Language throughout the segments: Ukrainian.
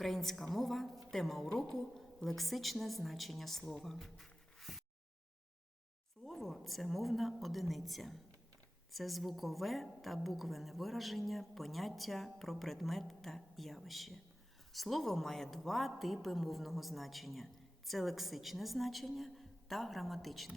Українська мова, тема уроку лексичне значення слова. Слово це мовна одиниця. Це звукове та буквене вираження поняття про предмет та явище. Слово має два типи мовного значення: це лексичне значення та граматичне.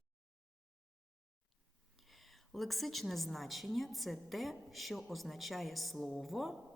Лексичне значення це те, що означає слово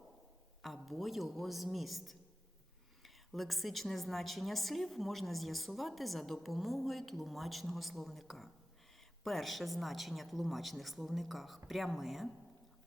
або його зміст. Лексичне значення слів можна з'ясувати за допомогою тлумачного словника. Перше значення тлумачних словниках пряме,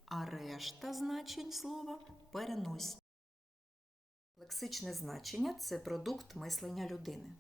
а решта значень слова переносні. Лексичне значення це продукт мислення людини.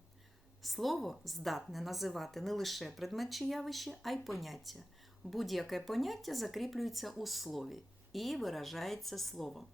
Слово здатне називати не лише предмет чи явище, а й поняття. Будь-яке поняття закріплюється у слові і виражається словом.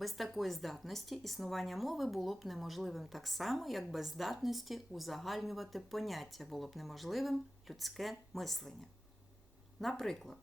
Без такої здатності існування мови було б неможливим так само, як без здатності узагальнювати поняття було б неможливим людське мислення. Наприклад,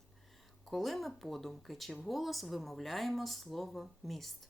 коли ми подумки чи вголос вимовляємо слово міст,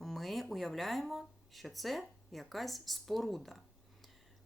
ми уявляємо, що це якась споруда.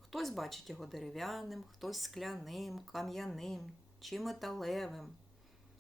Хтось бачить його дерев'яним, хтось скляним, кам'яним чи металевим.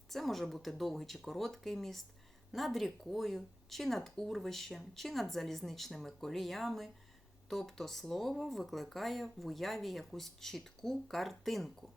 Це може бути довгий чи короткий міст, над рікою, чи над урвищем, чи над залізничними коліями. Тобто слово викликає в уяві якусь чітку картинку.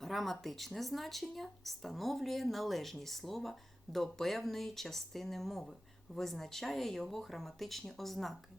Граматичне значення встановлює належність слова до певної частини мови, визначає його граматичні ознаки.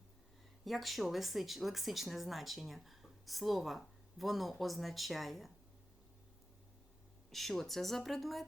Якщо лексичне значення слова воно означає, що це за предмет,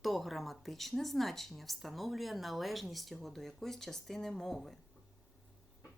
то граматичне значення встановлює належність його до якоїсь частини мови.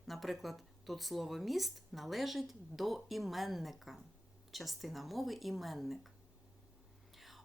Наприклад, тут слово міст належить до іменника, частина мови іменник.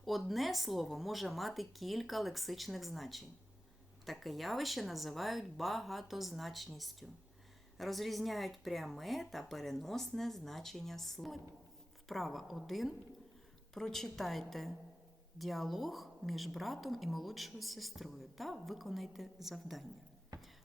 Одне слово може мати кілька лексичних значень. Таке явище називають багатозначністю. Розрізняють пряме та переносне значення слова. Вправа 1. Прочитайте діалог між братом і молодшою сестрою та виконайте завдання.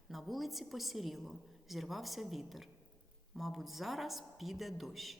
На вулиці посіріло, зірвався вітер. Мабуть, зараз піде дощ.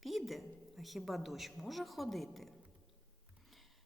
Піде, а хіба дощ може ходити?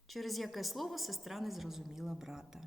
Через яке слово сестра не зрозуміла брата.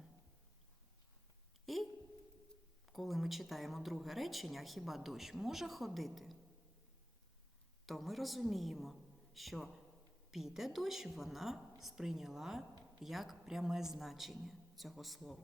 І коли ми читаємо друге речення, хіба дощ може ходити, то ми розуміємо, що піде дощ вона сприйняла як пряме значення цього слова.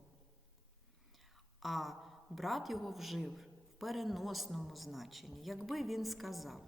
А брат його вжив в переносному значенні. Якби він сказав,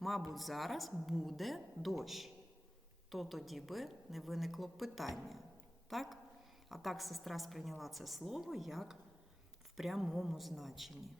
мабуть, зараз буде дощ, то тоді би не виникло питання. Так? А так сестра сприйняла це слово як в прямому значенні.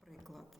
Наприклад,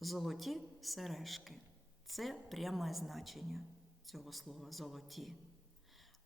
золоті сережки. Це пряме значення цього слова золоті.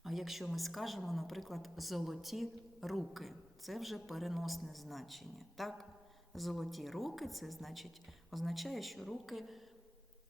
А якщо ми скажемо, наприклад, золоті руки, це вже переносне значення. Так? Золоті руки це значить, означає, що руки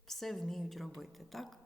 все вміють робити. так?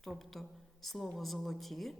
Тобто слово золоті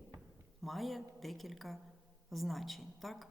має декілька значень. так?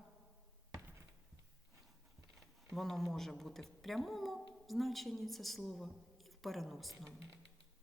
Воно може бути в прямому значенні це слово і в переносному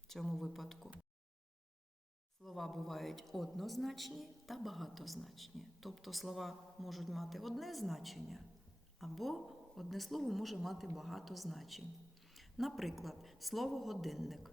в цьому випадку. Слова бувають однозначні та багатозначні. Тобто слова можуть мати одне значення, або одне слово може мати багато значень. Наприклад, слово годинник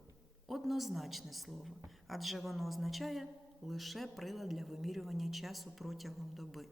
однозначне слово, адже воно означає лише прилад для вимірювання часу протягом доби.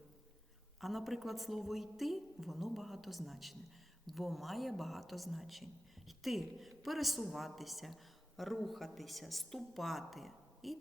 А, наприклад, слово йти воно багатозначне, бо має багато значень. Йти, пересуватися, рухатися, ступати і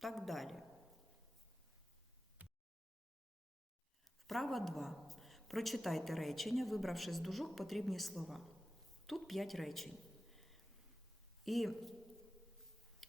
так далі. Вправа 2. Прочитайте речення, вибравши з дужок потрібні слова. Тут 5 речень. І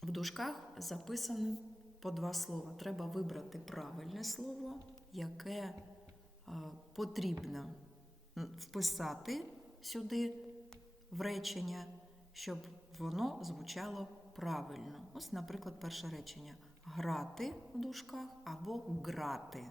в дужках записано по два слова. Треба вибрати правильне слово, яке потрібно вписати сюди в речення, щоб воно звучало правильно. Ось, наприклад, перше речення грати в дужках або грати.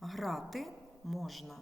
Грати можна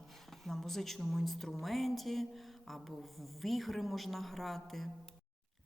на музичному інструменті або в ігри можна грати.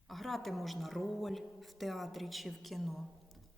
Грати можна роль в театрі чи в кіно.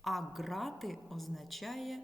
А грати означає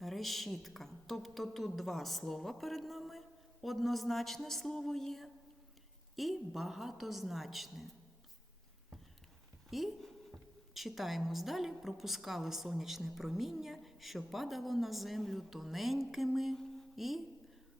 решітка. Тобто тут два слова перед нами. Однозначне слово є і багатозначне. І читаємо далі. Пропускали сонячне проміння, що падало на землю тоненькими, і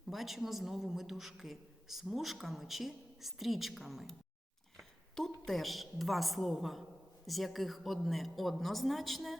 бачимо знову ми дужки смужками чи стрічками. Тут теж два слова, з яких одне однозначне,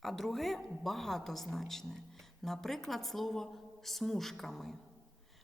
а друге багатозначне. Наприклад, слово смужками.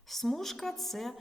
Смужка це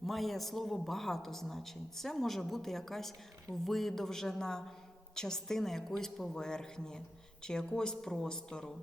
має слово багато значень. Це може бути якась видовжена частина якоїсь поверхні чи якогось простору.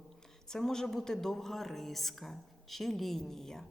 Це може бути довга риска чи лінія.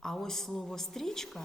А ось слово стрічка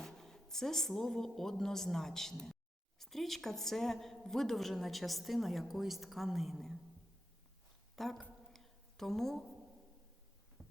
це слово однозначне. Стрічка це видовжена частина якоїсь тканини. Так? Тому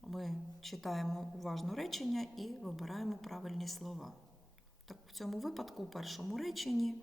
ми читаємо уважно речення і вибираємо правильні слова. Так, в цьому випадку, у першому реченні,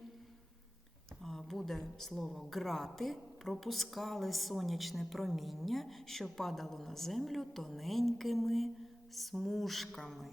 буде слово грати, пропускали сонячне проміння, що падало на землю тоненькими смужками.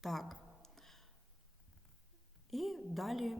Так. І далі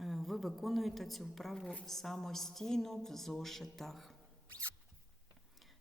е, ви виконуєте цю вправу самостійно в зошитах.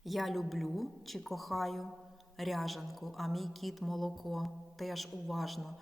Я люблю чи кохаю ряжанку, а мій кіт молоко. Теж уважно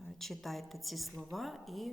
е, читайте ці слова і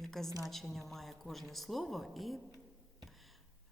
яке значення має кожне слово, і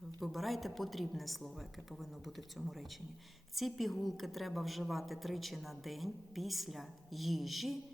вибирайте потрібне слово, яке повинно бути в цьому реченні. Ці пігулки треба вживати тричі на день після їжі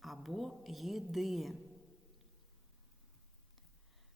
або їди.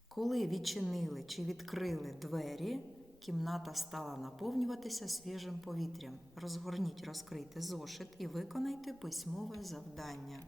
Коли відчинили чи відкрили двері, кімната стала наповнюватися свіжим повітрям. Розгорніть, розкрийте зошит і виконайте письмове завдання.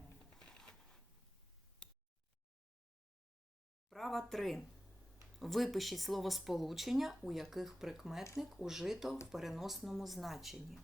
Права 3. Випишіть словосполучення, у яких прикметник ужито в переносному значенні.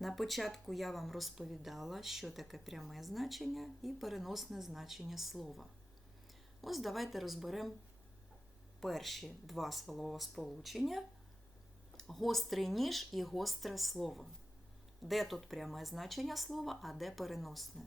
На початку я вам розповідала, що таке пряме значення і переносне значення слова. Ось давайте розберемо перші два словосполучення гострий ніж і гостре слово. Де тут пряме значення слова, а де переносне?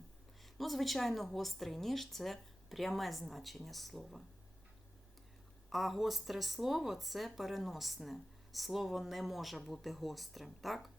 Ну, звичайно, гострий ніж це пряме значення слова. А гостре слово це переносне. Слово не може бути гострим, так?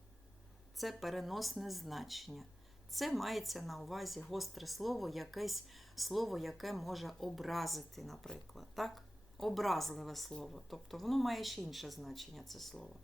Це переносне значення. Це мається на увазі гостре слово, якесь слово, яке може образити, наприклад. так? Образливе слово. Тобто воно має ще інше значення, це слово.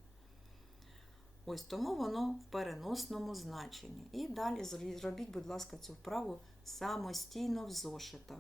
Ось тому воно в переносному значенні. І далі зробіть, будь ласка, цю вправу самостійно в зошитах.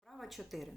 Вправа 4.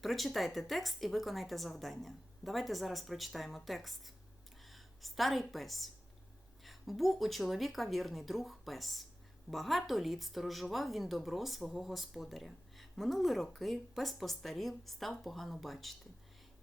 Прочитайте текст і виконайте завдання. Давайте зараз прочитаємо текст. Старий пес. Був у чоловіка вірний друг пес. Багато літ сторожував він добро свого господаря. Минули роки, пес постарів, став погано бачити.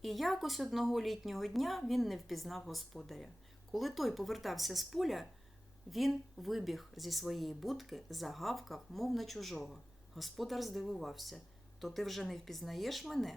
І якось одного літнього дня він не впізнав господаря. Коли той повертався з поля, він вибіг зі своєї будки, загавкав, мов на чужого. Господар здивувався то ти вже не впізнаєш мене?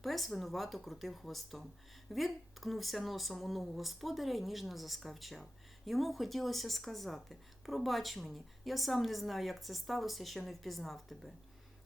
Пес винувато крутив хвостом. Він ткнувся носом у ногу господаря і ніжно заскавчав. Йому хотілося сказати Пробач мені, я сам не знаю, як це сталося, що не впізнав тебе.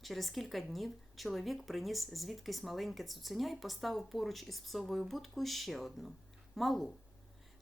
Через кілька днів чоловік приніс звідкись маленьке цуценя і поставив поруч із псовою будкою ще одну малу.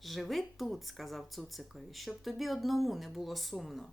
Живи тут, сказав цуцикові, щоб тобі одному не було сумно.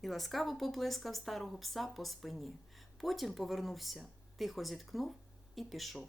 І ласкаво поплескав старого пса по спині. Потім повернувся, тихо зіткнув і пішов.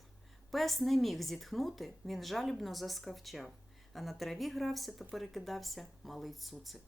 Пес не міг зітхнути, він жалібно заскавчав, а на траві грався та перекидався малий цуцик.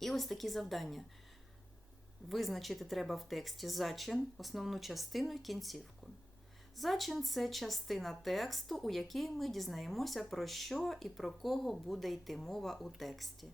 І ось такі завдання. Визначити треба в тексті зачин, основну частину і кінцівку. Зачин це частина тексту, у якій ми дізнаємося, про що і про кого буде йти мова у тексті,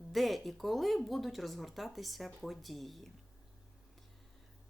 де і коли будуть розгортатися події.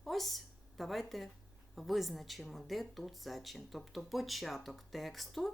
Ось давайте визначимо, де тут зачин, тобто початок тексту,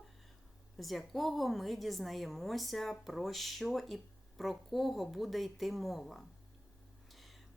з якого ми дізнаємося, про що і про кого буде йти мова.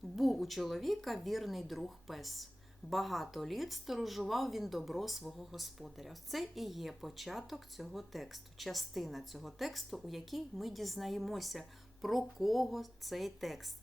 Був у чоловіка вірний друг пес. Багато літ сторожував він добро свого господаря. Це і є початок цього тексту, частина цього тексту, у якій ми дізнаємося, про кого цей текст.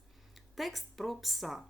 Текст про пса.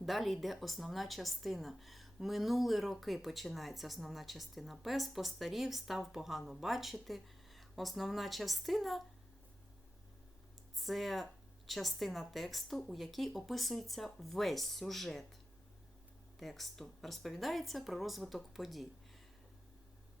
Далі йде основна частина. Минули роки починається основна частина. Пес постарів, став погано бачити. Основна частина це частина тексту, у якій описується весь сюжет тексту. Розповідається про розвиток подій.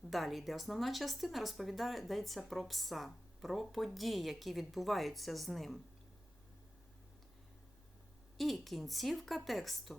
Далі йде основна частина, розповідається про пса, про події, які відбуваються з ним. І кінцівка тексту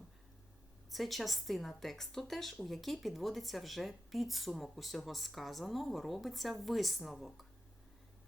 це частина тексту, теж, у якій підводиться вже підсумок усього сказаного, робиться висновок.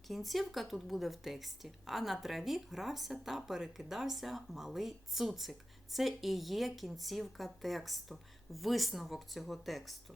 Кінцівка тут буде в тексті, а на траві грався та перекидався малий цуцик. Це і є кінцівка тексту, висновок цього тексту.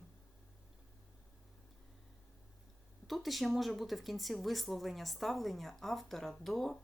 Тут ще може бути в кінці висловлення ставлення автора до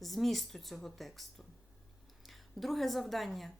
змісту цього тексту. Друге завдання.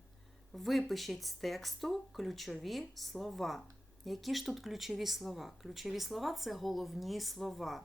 Випишіть з тексту ключові слова. Які ж тут ключові слова? Ключові слова це головні слова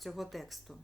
цього тексту,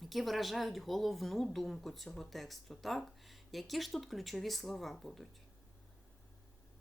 які виражають головну думку цього тексту. Так? Які ж тут ключові слова будуть?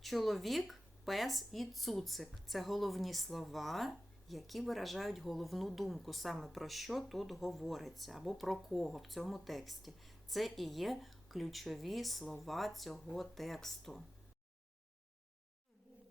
Чоловік, пес і цуцик це головні слова, які виражають головну думку, саме про що тут говориться, або про кого в цьому тексті. Це і є ключові слова цього тексту.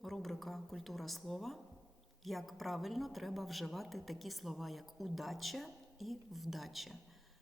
Рубрика Культура слова. Як правильно треба вживати такі слова, як удача і вдача.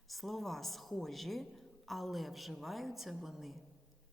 Слова схожі, але вживаються вони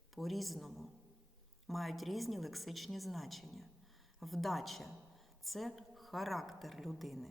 по-різному, мають різні лексичні значення. Вдача це характер людини,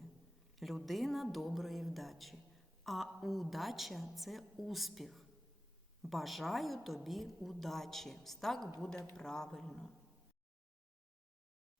людина доброї вдачі. А удача це успіх. Бажаю тобі удачі. Так буде правильно.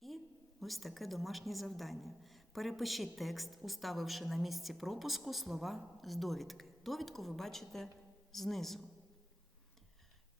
І ось таке домашнє завдання. Перепишіть текст, уставивши на місці пропуску слова з довідки. Довідку ви бачите знизу.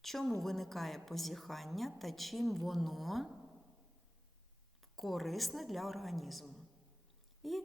Чому виникає позіхання та чим воно корисне для організму? І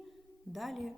далі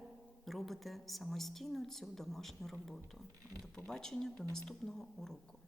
робите самостійно цю домашню роботу. До побачення, до наступного уроку.